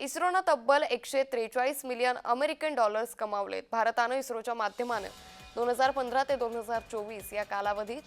इस्रोनं तब्बल एकशे त्रेचाळीस मिलियन अमेरिकन डॉलर्स कमावलेत. भारतानं इस्रोच्या माध्यमानं दोन हजार पंधरा ते दोन हजार चोवीस या कालावधीत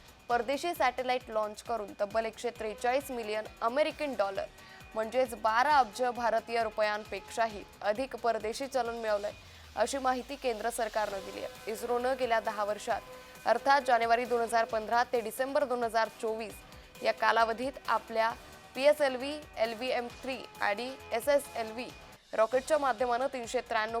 परदेशी सॅटेलाइट लॉन्च करून तब्बल एकशे त्रेचाळीस मिलियन अमेरिकन डॉलर म्हणजेच बारा अब्ज भारतीय रुपयांपेक्षाही अधिक परदेशी चलन मिळवलंय अशी माहिती केंद्र सरकारनं दिली आहे. इस्रोनं गेल्या दहा वर्षात अर्थात जानेवारी दोन हजार पंधरा ते डिसेंबर दोन हजार चोवीस या कालावधीत आपल्या P S L V L V M three आणि एस एस एल व्ही रॉकेटच्या माध्यमानं तीनशे त्र्याण्णव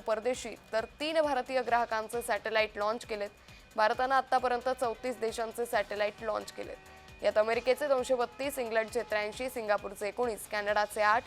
परदेशी तर तीन भारतीय ग्राहकांचे सॅटेलाइट लॉन्च केलेत. भारतानं आत्तापर्यंत चौतीस देशांचे सॅटेलाइट लॉन्च केलेत. यात अमेरिकेचे दोनशे बत्तीस इंग्लंडचे त्र्याऐंशी सिंगापूरचे एकोणीस कॅनडाचे आठ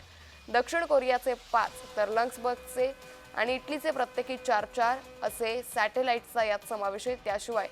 दक्षिण कोरियाचे पाच तर लंग्सबर्गचे आणि इटलीचे प्रत्येकी चार चार असे सॅटेलाइटचा यात समावेश आहे. त्याशिवाय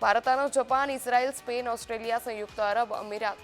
भारतानं जपान इस्रायल स्पेन ऑस्ट्रेलिया संयुक्त अरब अमिरात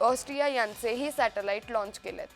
ऑस्ट्रिया यांचेही सॅटेलाइट लाँच केलेत.